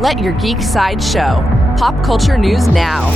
Let your geek side show. Pop culture news now.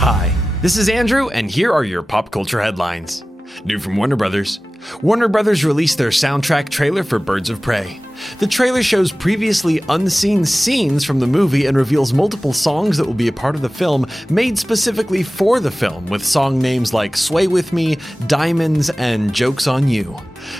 Hi, this is Andrew, and here are your pop culture headlines. New from Warner Brothers. Warner Brothers released their soundtrack trailer for Birds of Prey. The trailer shows previously unseen scenes from the movie and reveals multiple songs that will be a part of the film made specifically for the film, with song names like Sway With Me, Diamonds, and Jokes on You.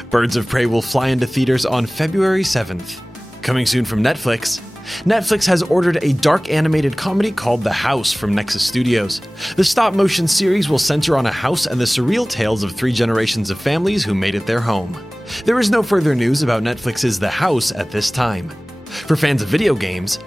Birds of Prey will fly into theaters on February 7th. Coming soon from Netflix, Netflix has ordered a dark animated comedy called The House from Nexus Studios. The stop motion series will center on a house and the surreal tales of three generations of families who made it their home. There is no further news about Netflix's The House at this time. For fans of video games,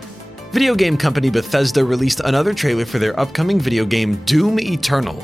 video game company Bethesda released another trailer for their upcoming video game Doom Eternal.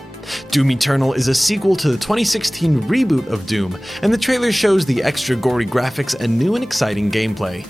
Doom Eternal is a sequel to the 2016 reboot of Doom, and the trailer shows the extra gory graphics and new and exciting gameplay.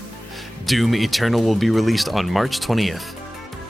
Doom Eternal will be released on March 20th.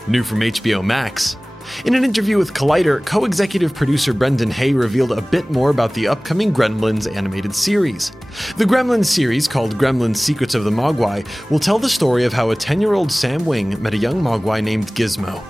New from HBO Max. In an interview with Collider, co executive producer Brendan Hay revealed a bit more about the upcoming Gremlins animated series. The Gremlins series, called Gremlins Secrets of the Mogwai, will tell the story of how a 10 year old Sam Wing met a young Mogwai named Gizmo.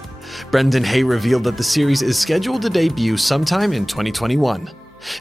Brendan Hay revealed that the series is scheduled to debut sometime in 2021.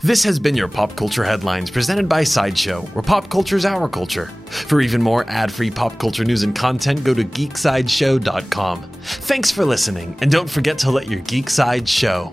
This has been your Pop Culture Headlines presented by Sideshow, where pop culture is our culture. For even more ad free pop culture news and content, go to geeksideshow.com. Thanks for listening, and don't forget to let your geek side show.